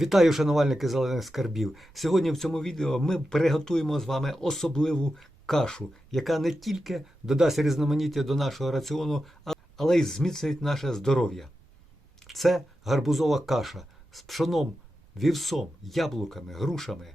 Вітаю, шанувальники зелених скарбів. Сьогодні в цьому відео ми приготуємо з вами особливу кашу, яка не тільки додасть різноманіття до нашого раціону, але й зміцнить наше здоров'я. Це гарбузова каша з пшоном, вівсом, яблуками, грушами,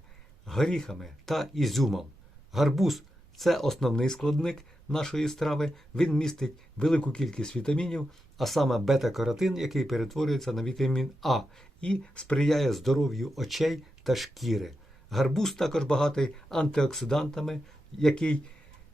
горіхами та ізюмом. Гарбуз це основний складник нашої страви. Він містить велику кількість вітамінів, а саме бета-каротин, який перетворюється на вітамін А і сприяє здоров'ю очей та шкіри. Гарбуз також багатий антиоксидантами, який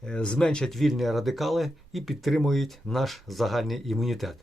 е, зменшать вільні радикали і підтримують наш загальний імунітет.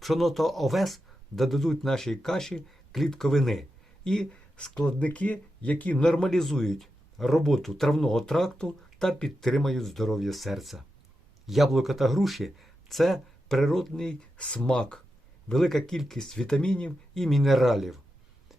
Пшоно та овес додадуть нашій каші клітковини і складники, які нормалізують роботу травного тракту та підтримують здоров'я серця. Яблука та груші це природний смак, велика кількість вітамінів і мінералів.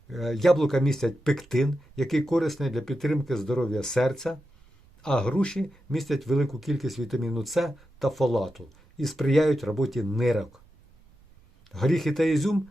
Е, Яблука містять пектин, який корисний для підтримки здоров'я серця, а груші містять велику кількість вітаміну С та фолату і сприяють роботі нирок. Горіхи та ізюм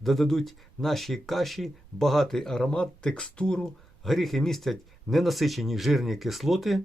додадуть нашій каші багатий аромат, текстуру. Горіхи містять ненасичені жирні кислоти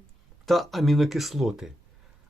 та амінокислоти,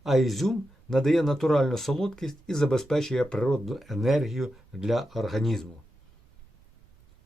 а ізюм надає натуральну солодкість і забезпечує природну енергію для організму.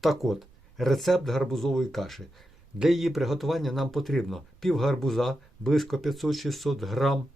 Так от, рецепт гарбузової каші. Для її приготування нам потрібно пів гарбуза, близько 500-600 грам,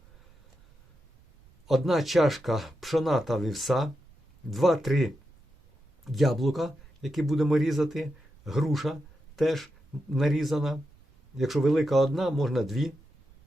одна чашка пшона та вівса, 2-3 яблука, які будемо різати, груша теж нарізана. Якщо велика одна, можна дві,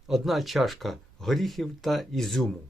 одна чашка горіхів та ізюму,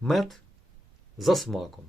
мед за смаком.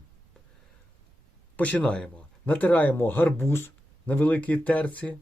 Починаємо. Натираємо гарбуз на великій терці,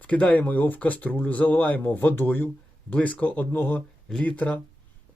вкидаємо його в каструлю, заливаємо водою близько 1 літра.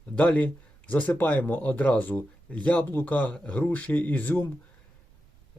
Далі засипаємо одразу яблука, груші, ізюм,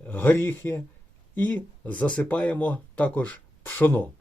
горіхи і засипаємо також пшоно.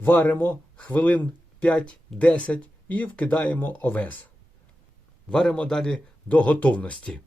Варимо хвилин 5-10 і вкидаємо овес. Варимо далі до готовності.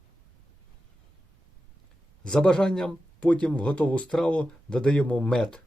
За бажанням потім в готову страву додаємо мед.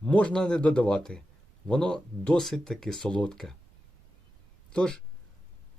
Можна не додавати, воно досить таки солодке. Тож,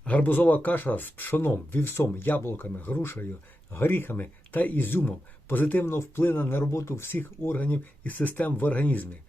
гарбузова каша з пшоном, вівсом, яблуками, грушею, горіхами та ізюмом позитивно вплине на роботу всіх органів і систем в організмі.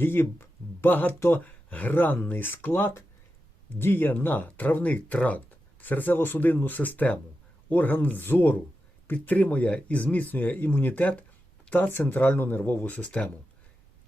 Її багатогранний склад діє на травний тракт, серцево-судинну систему, орган зору, підтримує і зміцнює імунітет та центральну нервову систему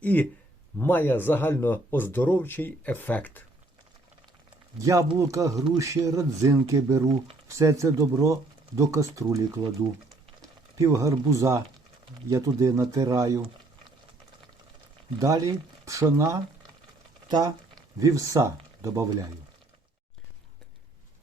і має загальнооздоровчий ефект. Яблука, груші, родзинки беру, все це добро до каструлі кладу. Пів гарбуза я туди натираю. Далі пшона та вівса додаю.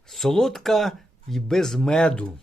Солодка і без меду.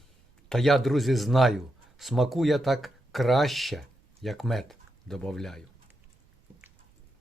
Та я, друзі, знаю, смакує так краще, як мед додаю.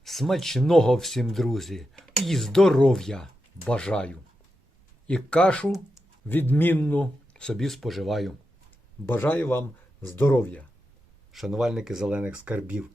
Смачного всім, друзі, і здоров'я бажаю. І кашу відмінну собі споживаю. Бажаю вам здоров'я, шанувальники зелених скарбів.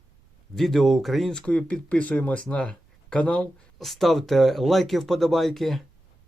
Відео українською підписуємось на канал, ставте лайки вподобайки.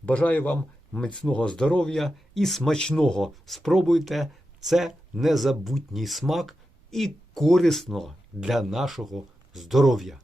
Бажаю вам міцного здоров'я і смачного. Спробуйте це незабутній смак і корисно для нашого здоров'я.